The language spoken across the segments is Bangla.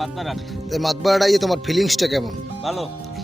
মাতবারাট মাতবাড়াটা ইয়ে তোমার ফিলিংসটা কেমন? ভালো।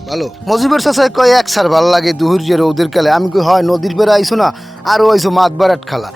ভালো। মজিবের চাষে কয় এক সার ভালো লাগে দুহুর যে রৌদের কালে। আমি কই হয় নদীর আইসো না? মাতবাড়াট খেলা।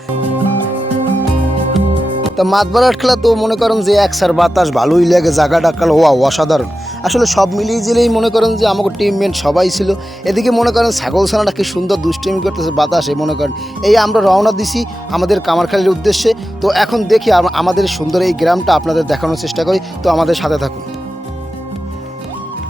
তা মাতবাড়াট খেলা তো মনে করেন যে এক সার বাতাস ভালোই লাগে জায়গাটা খেলা ওয়া অসাধারণ। আসলে সব মিলিয়ে জিলেই মনে করেন যে আমাকে টিমমেট সবাই ছিল। এদিকে মনে করেন ছাগল ছানাটা কি সুন্দর দুষ্টিমি করতেছে, বাতাসে মনে করেন। এই আমরা রওনা দিছি আমাদের কামারখালির উদ্দেশ্যে। তো এখন দেখি আমাদের সুন্দর এই গ্রামটা আপনাদের দেখানোর চেষ্টা করি। তো আমাদের সাথে থাকুন।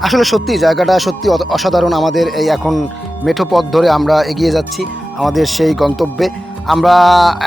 আসলে সত্যি জায়গাটা সত্যি অসাধারণ আমাদের এই এখন মেঠো পথ ধরে আমরা এগিয়ে যাচ্ছি আমাদের সেই গন্তব্যে। আমরা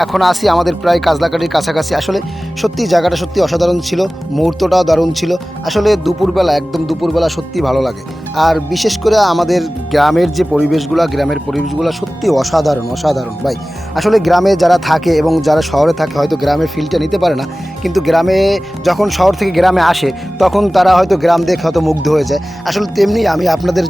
এখন আসি আমাদের প্রায় কাজলাকাটির কাছাকাছি। আসলে সত্যি জায়গাটা সত্যি অসাধারণ ছিল, মুহূর্তটাও দারুণ ছিল। আসলে দুপুরবেলা, একদম দুপুরবেলা সত্যি ভালো লাগে। আর বিশেষ করে আমাদের গ্রামের যে পরিবেশগুলো, গ্রামের পরিবেশগুলো সত্যি অসাধারণ অসাধারণ। ভাই, আসলে গ্রামে যারা থাকে এবং যারা শহরে থাকে, হয়তো গ্রামের ফিলটা নিতে পারে না। কিন্তু গ্রামে যখন শহর থেকে গ্রামে আসে, তখন তারা হয়তো গ্রাম দেখে হয়তো মুগ্ধ হয়ে যায়। আসলে তেমনি আমি আপনাদের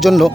জন্য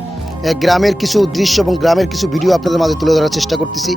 গ্রামের কিছু দৃশ্য এবং গ্রামের কিছু ভিডিও আপনাদের মাঝে তুলে ধরার চেষ্টা করতেছি।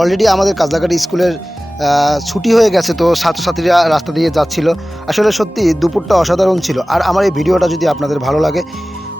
অলরেডি আমাদের কাজলাকাটি স্কুলের ছুটি হয়ে গেছে তো ছাত্রছাত্রীরা রাস্তা দিয়ে যাচ্ছিল। আসলে সত্যি দুপুরটা অসাধারণ ছিল। আর আমার এই ভিডিওটা যদি আপনাদের ভালো লাগে,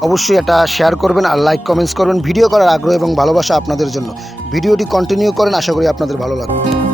অবশ্যই এটা শেয়ার করবেন আর লাইক কমেন্টস করবেন। ভিডিও করার আগ্রহ এবং ভালোবাসা আপনাদের জন্য। ভিডিওটি কন্টিনিউ করেন, আশা করি আপনাদের ভালো লাগবে।